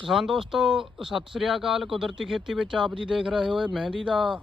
ਕਿਸਾਨ ਦੋਸਤੋ ਸਤਿ ਸ੍ਰੀ ਅਕਾਲ। ਕੁਦਰਤੀ ਖੇਤੀ ਵਿੱਚ ਆਪ ਜੀ ਦੇਖ ਰਹੇ ਹੋਏ ਮਹਿੰਦੀ ਦਾ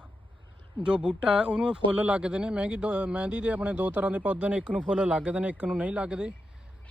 ਜੋ ਬੂਟਾ ਹੈ ਉਹਨੂੰ ਫੁੱਲ ਲੱਗਦੇ ਨੇ। ਮਹਿੰਗੀ ਦੋ- ਮਹਿੰਦੀ ਦੇ ਆਪਣੇ ਦੋ ਤਰ੍ਹਾਂ ਦੇ ਪੌਦੇ ਨੇ। ਇੱਕ ਨੂੰ ਫੁੱਲ ਲੱਗਦੇ ਨੇ ਇੱਕ ਨੂੰ ਨਹੀਂ ਲੱਗਦੇ।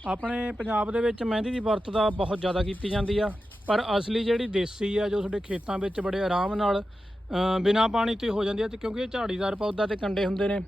ਆਪਣੇ ਪੰਜਾਬ ਦੇ ਵਿੱਚ ਮਹਿੰਦੀ ਦੀ ਵਰਤ ਤਾਂ ਬਹੁਤ ਜ਼ਿਆਦਾ ਕੀਤੀ ਜਾਂਦੀ ਆ। ਪਰ ਅਸਲੀ ਜਿਹੜੀ ਦੇਸੀ ਆ ਜੋ ਤੁਹਾਡੇ ਖੇਤਾਂ ਵਿੱਚ ਬੜੇ ਆਰਾਮ ਨਾਲ ਅ, ਬਿਨਾਂ ਪਾਣੀ ਤੋਂ ਹੋ ਜਾਂਦੀ ਆ ਤੇ ਕਿਉਂਕਿ ਇਹ ਝਾੜੀਦਾਰ ਪੌਦਾ ਤੇ ਕੰਡੇ ਹੁੰਦੇ ਨੇ।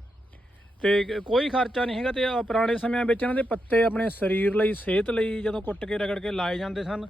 ਤੇ ਕੋਈ ਖਰਚਾ ਨਹੀਂ ਹੈਗਾ ਤੇ ਪੁਰਾਣੇ ਸਮਿਆਂ ਵਿੱਚ ਇਹਨਾਂ ਦੇ ਪੱਤੇ ਆਪਣੇ ਸਰੀਰ ਲਈ ਸਿਹਤ ਲਈ ਜਦੋਂ ਕੁੱਟ ਕੇ ਰਗੜ ਕੇ ਲਾਏ ਜਾਂਦੇ ਸਨ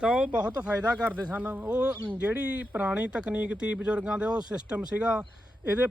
ਤਾਂ ਉਹ ਬਹੁਤ ਫਾਇਦਾ ਕਰਦੇ ਸਨ। ਉਹ ਜਿਹੜੀ ਪੁਰਾਣੀ ਤਕਨੀਕ ਤੀ ਬਜ਼ੁਰਗਾਂ ਦੇ, ਉਹ ਸਿਸਟਮ ਸੀਗਾ, ਇਹਦੇ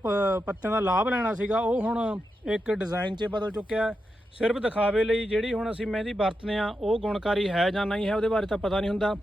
ਪੱਤਿਆਂ ਦਾ ਲਾਭ ਲੈਣਾ ਸੀਗਾ। ਉਹ ਹੁਣ ਇੱਕ ਡਿਜ਼ਾਈਨ 'ਚ ਬਦਲ ਚੁੱਕਿਆ ਸਿਰਫ ਦਿਖਾਵੇ ਲਈ ਜਿਹੜੀ ਹੁਣ ਅਸੀਂ ਮਹਿੰਦੀ ਵਰਤਦੇ ਆ ਉਹ ਗੁਣਕਾਰੀ ਹੈ ਜਾਂ ਨਹੀਂ ਹੈ, ਉਹਦੇ ਬਾਰੇ ਤਾਂ ਪਤਾ ਨਹੀਂ ਹੁੰਦਾ।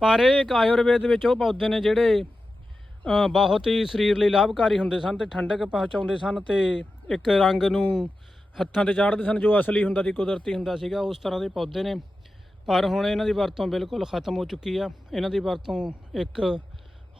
ਪਰ ਇਹ ਇੱਕ ਆਯੁਰਵੇਦ ਵਿੱਚ ਉਹ ਪੌਦੇ ਨੇ ਜਿਹੜੇ ਬਹੁਤ ਹੀ ਸਰੀਰ ਲਈ ਲਾਭਕਾਰੀ ਹੁੰਦੇ ਸਨ ਤੇ ਠੰਡਕ ਪਹੁੰਚਾਉਂਦੇ ਸਨ ਤੇ ਇੱਕ ਰੰਗ ਨੂੰ ਹੱਥਾਂ ਤੇ ਚਾੜਦੇ ਸਨ, ਜੋ ਅਸਲੀ ਹੁੰਦਾ ਸੀ ਕੁਦਰਤੀ ਹੁੰਦਾ ਸੀਗਾ, ਉਸ ਤਰ੍ਹਾਂ ਦੇ ਪੌਦੇ ਨੇ। ਪਰ ਹੁਣ ਇਹਨਾਂ ਦੀ ਵਰਤੋਂ ਬਿਲਕੁਲ ਖਤਮ ਹੋ ਚੁੱਕੀ ਆ। ਇਹਨਾਂ ਦੀ ਵਰਤੋਂ ਇੱਕ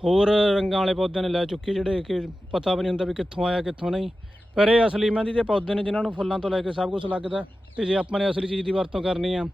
ਹੋਰ ਰੰਗਾਂ ਵਾਲੇ ਪੌਦਿਆਂ ਨੇ ਲੈ ਚੁੱਕੀ ਜਿਹੜੇ ਕਿ ਪਤਾ ਵੀ ਨਹੀਂ ਹੁੰਦਾ ਵੀ ਕਿੱਥੋਂ ਆਇਆ, ਕਿੱਥੋਂ ਨਹੀਂ। ਪਰ ਇਹ ਅਸਲੀ ਮਹਿੰਦੀ ਦੇ ਪੌਦੇ ਨੇ ਜਿਨ੍ਹਾਂ ਨੂੰ ਫੁੱਲਾਂ ਤੋਂ ਲੈ ਕੇ ਸਭ ਕੁਝ ਲੱਗਦਾ ਤੇ ਜੇ ਆਪਾਂ ਨੇ ਅਸਲੀ ਚੀਜ਼ ਦੀ ਵਰਤੋਂ ਕਰਨੀ ਆ,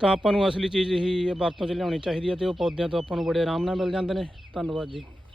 ਤਾਂ ਆਪਾਂ ਨੂੰ ਅਸਲੀ ਚੀਜ਼ ਹੀ ਵਰਤੋਂ 'ਚ ਲਿਆਉਣੀ ਚਾਹੀਦੀ ਹੈ ਤੇ ਉਹ ਪੌਦਿਆਂ ਤੋਂ ਆਪਾਂ ਨੂੰ ਬੜੇ ਆਰਾਮ ਨਾਲ ਮਿਲ ਜਾਂਦੇ ਨੇ। ਧੰਨਵਾਦ ਜੀ।